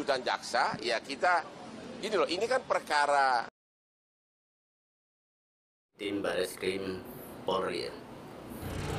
tuntutan jaksa, ya kita, gini loh, ini kan perkara tim Baris Krim Polri ya.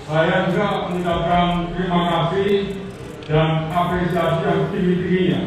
Saya juga mengucapkan terima kasih dan apresiasi yang tinggi-tingginya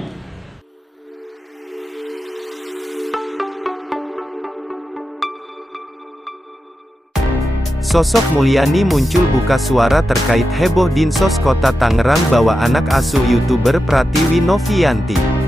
Sosok Mulyani muncul buka suara terkait heboh Dinsos Kota Tangerang bawa anak asuh YouTuber Pratiwi Novianti.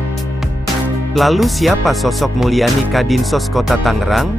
Lalu siapa sosok Mulyani Kadinsos Kota Tangerang?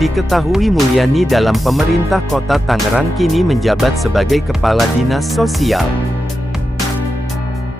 Diketahui Mulyani dalam pemerintah kota Tangerang kini menjabat sebagai Kepala Dinas Sosial.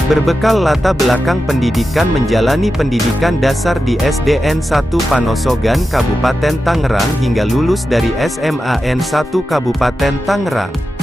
Berbekal latar belakang pendidikan menjalani pendidikan dasar di SDN 1 Panosogan Kabupaten Tangerang hingga lulus dari SMAN 1 Kabupaten Tangerang.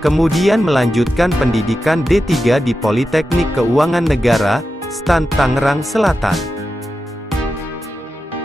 Kemudian melanjutkan pendidikan D3 di Politeknik Keuangan Negara, Stan Tangerang Selatan.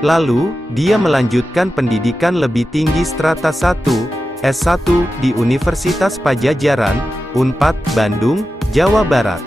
Lalu, dia melanjutkan pendidikan lebih tinggi strata 1, S1, di Universitas Pajajaran, Unpad, Bandung, Jawa Barat.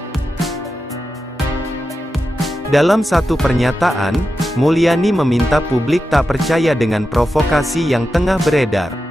Dalam satu pernyataan, Mulyani meminta publik tak percaya dengan provokasi yang tengah beredar.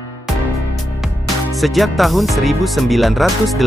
Sejak tahun 1988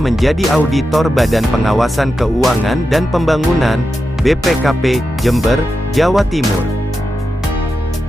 menjadi auditor Badan Pengawasan Keuangan dan Pembangunan, BPKP, Jember, Jawa Timur.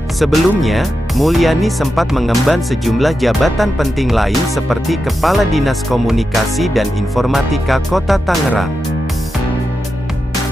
Sebelumnya, Mulyani sempat mengemban sejumlah jabatan penting lain seperti Kepala Dinas Komunikasi dan Informatika Kota Tangerang.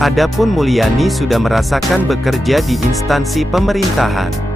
Adapun Mulyani sudah merasakan bekerja di instansi pemerintahan.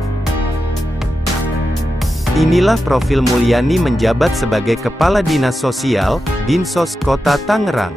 Inilah profil Mulyani menjabat sebagai Kepala Dinas Sosial, Dinsos Kota Tangerang.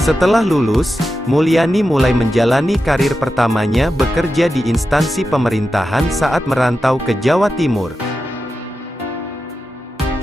Setelah lulus, Mulyani mulai menjalani karir pertamanya bekerja di instansi pemerintahan saat merantau ke Jawa Timur.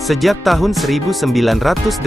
Sejak tahun 1988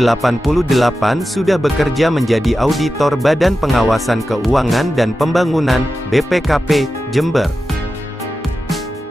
sudah bekerja menjadi auditor Badan Pengawasan Keuangan dan Pembangunan, BPKP, Jember.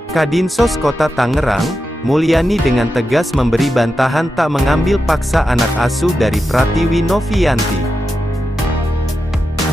Kadinsos Kota Tangerang, Mulyani dengan tegas memberi bantahan tak mengambil paksa anak asuh dari Pratiwi Novianti.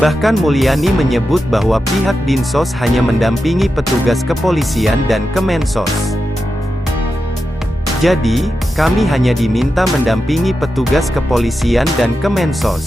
Bahkan Mulyani menyebut bahwa pihak Dinsos hanya mendampingi petugas kepolisian dan Kemensos. Jadi, kami hanya diminta mendampingi petugas kepolisian dan Kemensos.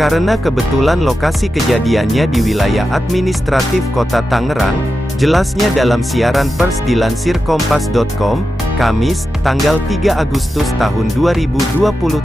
Karena kebetulan lokasi kejadiannya di wilayah administratif Kota Tangerang, jelasnya dalam siaran pers dilansir kompas.com, Kamis, tanggal 3 Agustus tahun 2023.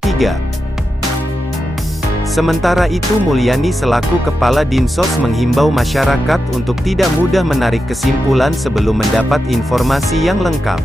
Sementara itu Mulyani selaku Kepala Dinsos menghimbau masyarakat untuk tidak mudah menarik kesimpulan sebelum mendapat informasi yang lengkap.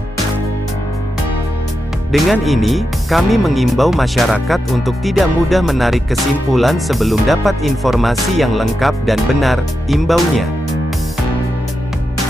Dengan ini, kami mengimbau masyarakat untuk tidak mudah menarik kesimpulan sebelum dapat informasi yang lengkap dan benar, imbaunya.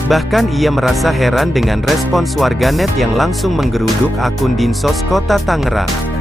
Bahkan ia merasa heran dengan respons warganet yang langsung menggeruduk akun Dinsos Kota Tangerang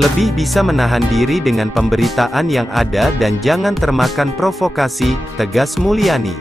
lebih bisa menahan diri dengan pemberitaan yang ada dan jangan termakan provokasi, tegas Mulyani.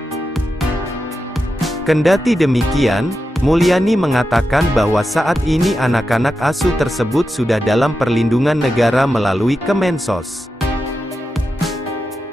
Kendati demikian, Mulyani mengatakan bahwa saat ini anak-anak asuh tersebut sudah dalam perlindungan negara melalui Kemensos.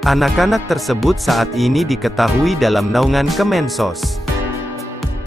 Anak-anak tersebut saat ini diketahui dalam naungan Kemensos.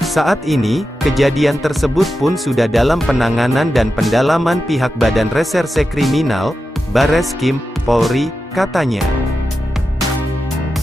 Saat ini, kejadian tersebut pun sudah dalam penanganan dan pendalaman pihak Badan Reserse Kriminal, Bareskrim, Polri, katanya.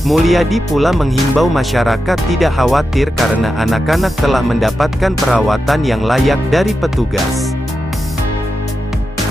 Mulyadi pula menghimbau masyarakat tidak khawatir karena anak-anak telah mendapatkan perawatan yang layak dari petugas.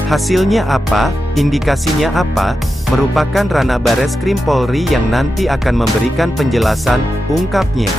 Hasilnya apa, indikasinya apa, merupakan ranah Bareskrim Polri yang nanti akan memberikan penjelasan, ungkapnya.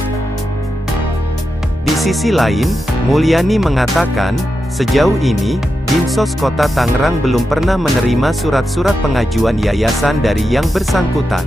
Di sisi lain, Mulyani mengatakan, sejauh ini, Dinsos Kota Tangerang belum pernah menerima surat-surat pengajuan yayasan dari yang bersangkutan.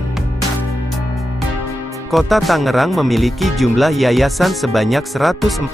Kota Tangerang memiliki jumlah yayasan sebanyak 140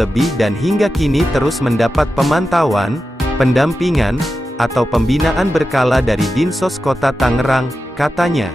lebih dan hingga kini terus mendapat pemantauan, pendampingan, atau pembinaan berkala dari Dinsos Kota Tangerang, katanya.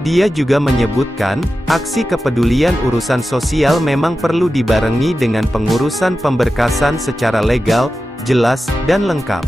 Dia juga menyebutkan, aksi kepedulian urusan sosial memang perlu dibarengi dengan pengurusan pemberkasan secara legal, jelas, dan lengkap.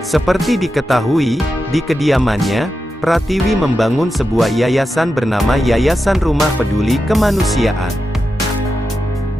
Seperti diketahui, di kediamannya, Pratiwi membangun sebuah yayasan bernama Yayasan Rumah Peduli Kemanusiaan.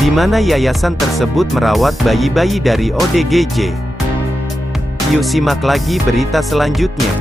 Di mana yayasan tersebut merawat bayi-bayi dari ODGJ. Yuk simak lagi berita selanjutnya.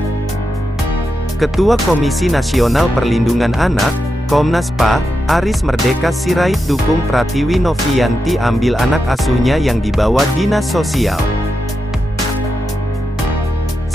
Ketua Komisi Nasional Perlindungan Anak, Komnas PA, Aris Merdeka Sirait dukung Pratiwi Novianti ambil anak asuhnya yang dibawa Dinas Sosial.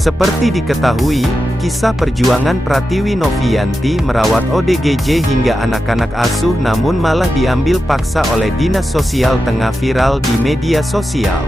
Seperti diketahui, kisah perjuangan Pratiwi Novianti merawat ODGJ hingga anak-anak asuh namun malah diambil paksa oleh Dinas Sosial tengah viral di media sosial.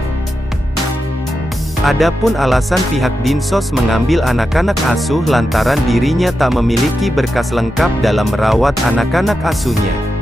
Adapun alasan pihak Dinsos mengambil anak-anak asuh lantaran dirinya tak memiliki berkas lengkap dalam merawat anak-anak asuhnya.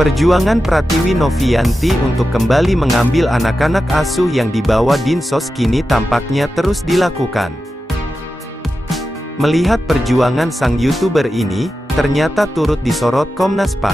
Perjuangan Pratiwi Novianti untuk kembali mengambil anak-anak asuh yang dibawa Dinsos kini tampaknya terus dilakukan. Melihat perjuangan sang YouTuber ini, ternyata turut disorot Komnas PA.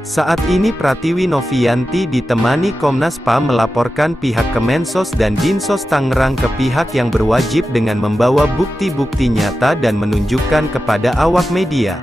Saat ini Pratiwi Novianti ditemani Komnas PA melaporkan pihak Kemensos dan Dinsos Tangerang ke pihak yang berwajib dengan membawa bukti-bukti nyata dan menunjukkan kepada awak media.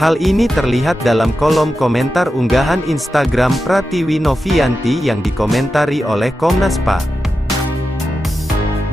Hal ini terlihat dalam kolom komentar unggahan Instagram Pratiwi Novianti yang dikomentari oleh Komnas PA.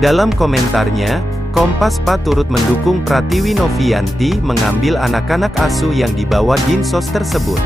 Dalam komentarnya, Kompas PA turut mendukung Pratiwi Novianti mengambil anak-anak asuh yang dibawa Dinsos tersebut.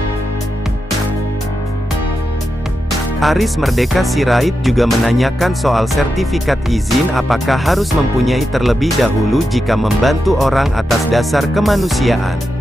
Aris Merdeka Sirait juga menanyakan soal sertifikat izin apakah harus mempunyai terlebih dahulu jika membantu orang atas dasar kemanusiaan.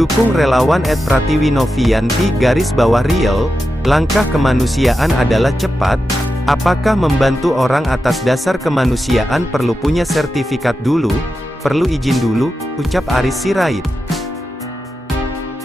Dukung relawan Ed Pratiwi Novianti garis bawah real, langkah kemanusiaan adalah cepat, apakah membantu orang atas dasar kemanusiaan perlu punya sertifikat dulu, perlu izin dulu, ucap Aris Sirait.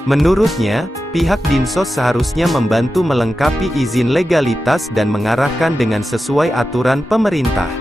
Menurutnya, pihak Dinsos seharusnya membantu melengkapi izin legalitas dan mengarahkan dengan sesuai aturan pemerintah.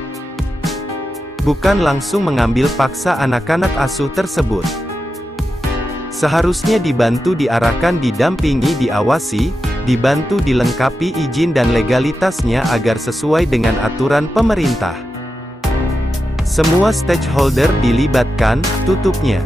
Bukan langsung mengambil paksa anak-anak asuh tersebut. Seharusnya dibantu diarahkan didampingi diawasi, dibantu dilengkapi izin dan legalitasnya agar sesuai dengan aturan pemerintah. Semua stakeholder dilibatkan, tutupnya.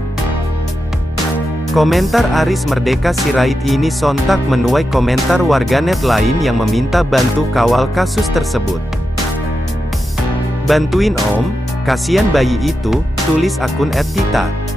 Komentar Aris Merdeka Sirait ini sontak menuai komentar warganet lain yang meminta bantu kawal kasus tersebut. Bantuin om, kasihan bayi itu, tulis akun @tita.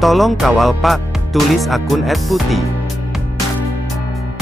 Tolong kawal pak, tulis akun @putih.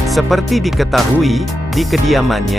Seperti diketahui, di kediamannya,